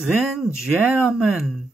Ladies and gentlemen,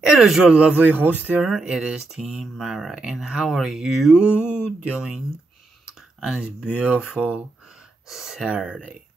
it is your lovely host here. It is Team RyRy. And how are you doing on this beautiful Saturday?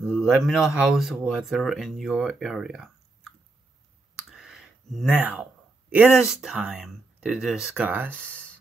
Let me know how's the weather in your area. Now, it is time to discuss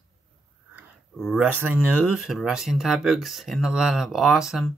wrestling news, wrestling topics, and a lot of awesome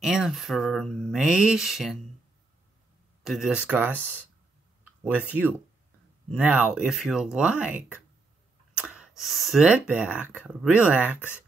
information to discuss with you. Now, if you like, sit back, relax,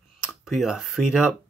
put your feet up,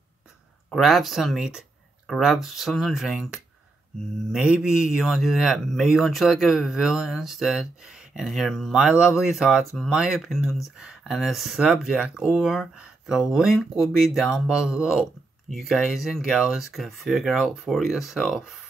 grab some meat, grab some to drink. Maybe you want to do that. Maybe you want to like a villain instead and hear my lovely thoughts, my opinions on this subject, or the link will be down below you guys and gals can figure out for yourself.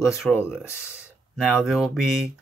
Let's roll this. Now there will be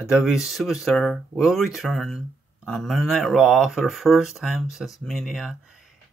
a W superstar will return on Monday Night Raw for the first time since Mania.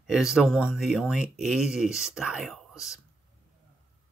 is the one, the only AJ Styles.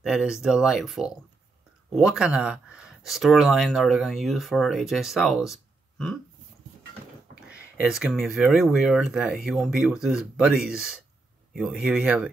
That is delightful. What kind of storyline are they going to use for AJ Styles? Hmm? It's going to be very weird that he won't be with his buddies He'll, he'll have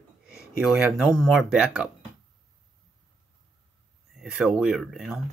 he'll have no more backup. It felt weird, you know.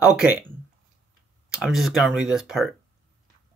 Okay, I'm just gonna read this part.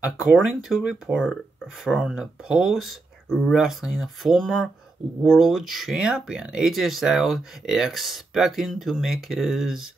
According to a report from the Post Wrestling former world champion, AJ Styles is expecting to make his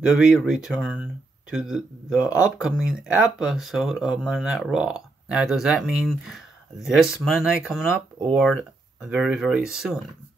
WWE return to the, the upcoming episode of Monday Night Raw. Now, does that mean this Monday night coming up or very, very soon.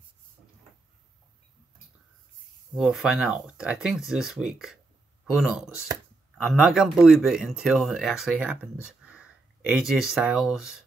We'll find out. I think this week. Who knows? I'm not gonna believe it until it actually happens. AJ Styles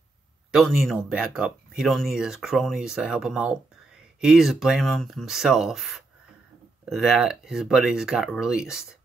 don't need no backup. He don't need his cronies to help him out. He's blaming himself that his buddies got released.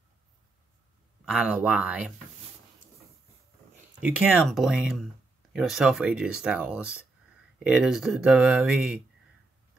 I don't know why. You can't blame yourself AJ Styles. It is the WWE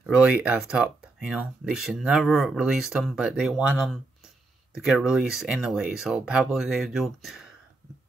really effed up. You know, they should never release them, but they want them to get released anyway. So probably they do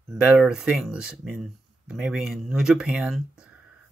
better things. I mean, maybe in New Japan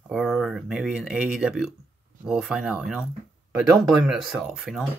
or maybe in AEW. We'll find out, you know. But don't blame yourself, you know.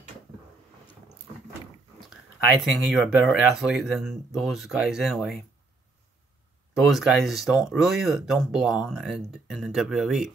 I think you're a better athlete than those guys anyway those guys don't really don't belong in, in the WWE.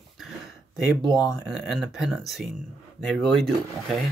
They belong in the independent scene. They really do, okay?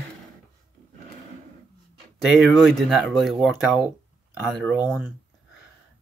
They really did not really work out on their own.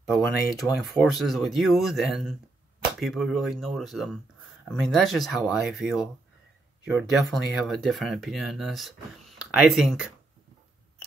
But when they join forces with you, then people really notice them. I mean, that's just how I feel. You'll definitely have a different opinion on this. I think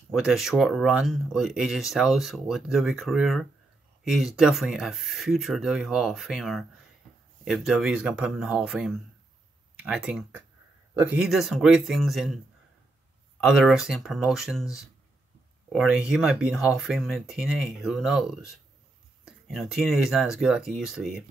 with a short run with AJ Styles with WWE career, he's definitely a future WWE Hall of Famer. If WWE is gonna put him in the Hall of Fame, I think. Look, he did some great things in other wrestling promotions, or he might be in Hall of Fame in TNA. Who knows? You know, TNA is not as good like it used to be.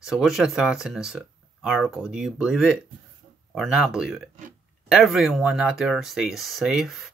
So, what's your thoughts in this article? Do you believe it or not believe it? Everyone out there, stay safe.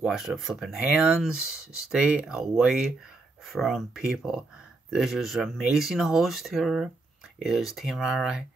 Wash their flipping hands. Stay away from people. This is your amazing host here. It is Team Rai,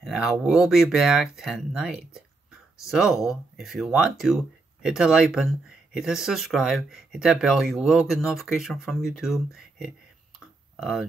and I will be back tonight. So, if you want to, hit the like button, hit the subscribe, hit that bell. You will get notification from YouTube. Hit, uh,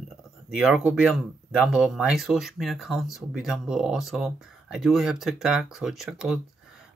the article will be down below. My social media accounts will be down below also. I do have TikTok, so check those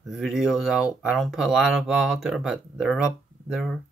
videos out. I don't put a lot of out there, but they're up there.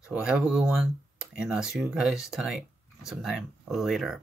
So have a good one and I'll see you guys tonight sometime later.